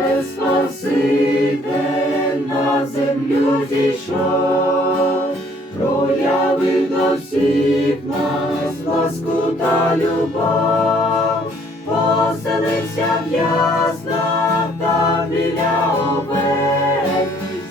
небес Спаситель на землю зійшов, проявив до всіх нас ласку та любов, поселився в яслах та біля овець,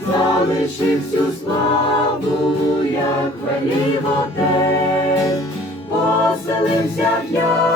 залишив всю славу, як велів отець, поселився в яслах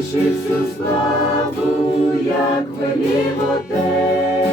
залишив всю славу, як велів отець.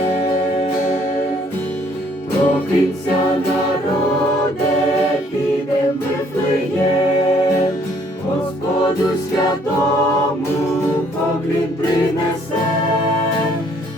Прокинься, народе, підем Вифлеєм, Господу святому поклін принесе,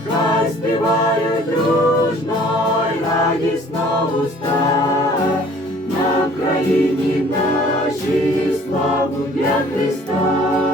хай співають дружно й радісно уста, на Україні нашій славу для Христа,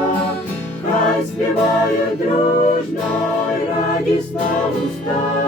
співають дружно й радісно уста,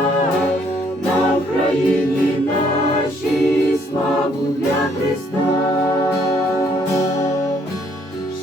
на Україні нашій славу для Христа.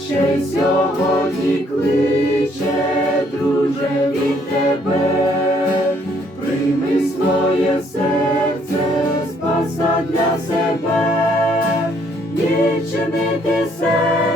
Ще й сьогодні кличе, друже, від тебе, прийми своє серце, спаса для себе, відчинити серце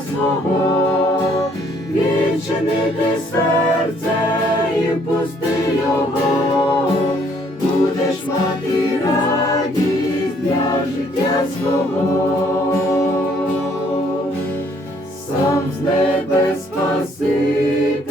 свого, відчинити серце і впусти його, будеш мати радість для життя свого. Сам з небес Спаситель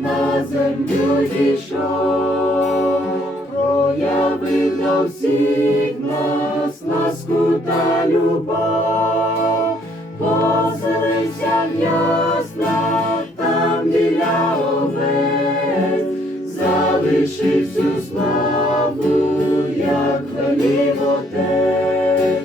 на землю зійшов, проявив до всіх нас ласку та любов, поселився в яслах там біля овець, залишив всю славу, як велів отець.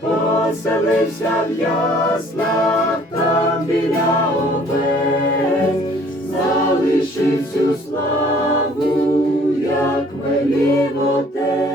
Поселився в яслах там біля овець, залишив всю славу, як велів отець.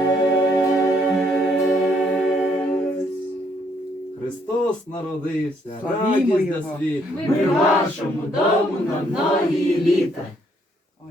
Христос народився, радість для світ. світу. Ми вашому дому на многі літа.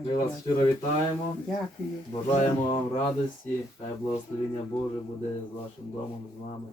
Ми вас щиро вітаємо, Дякую. бажаємо вам радості, хай благословіння Боже буде з вашим домом, з вами.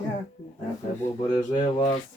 Дякую. Хай Бог береже вас,